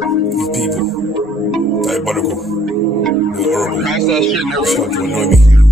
These people, diabolical, horrible. Pass that shit, nigga. Start to annoy me.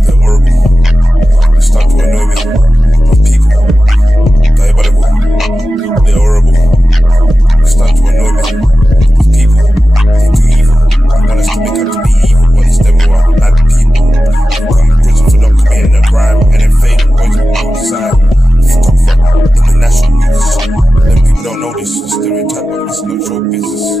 It's not your business.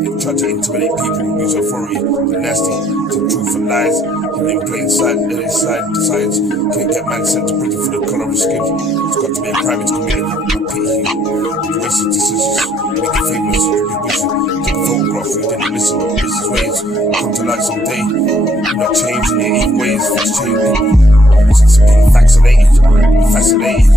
They try to intimidate people, who use authority, they're nasty, to truth and lies. Even in plain sight, they inside the science can't get man sent to prison for the color of skin. It's got to be a it's committed. I pity you. Wasted decisions, make it famous, you be wishing. Take a photograph, you didn't listen. Is ways come to light someday. You're not changing your evil ways, fix change. Since being vaccinated, I'm fascinated.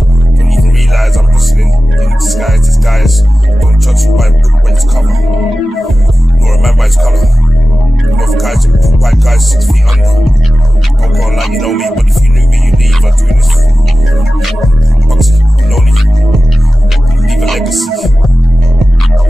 Don't even realize I'm guys six feet under. Don't go like you know me, but if you knew me, you leave. I'm doing this. Boxing, lonely. Leave a legacy.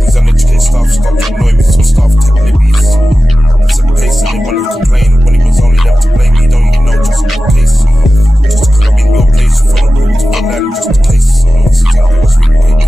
These uneducated staff start to annoy me, so staff take liberties. The pace and they want to complain when it was only them to blame. You don't even know just in case. Just because I'm in your place, you follow rules to your land just in case. Papers,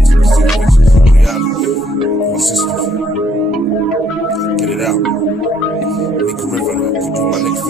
to see reality. My sister,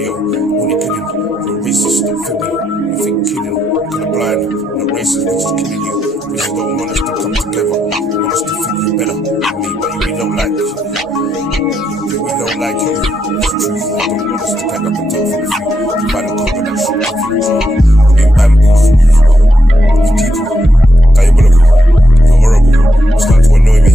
video. Only kidding, you're racist, stop fibbing. You think kidding, colorblind, not racist, which is killing you. Racists don't want us to come together, want us to think you better me, but you really don't like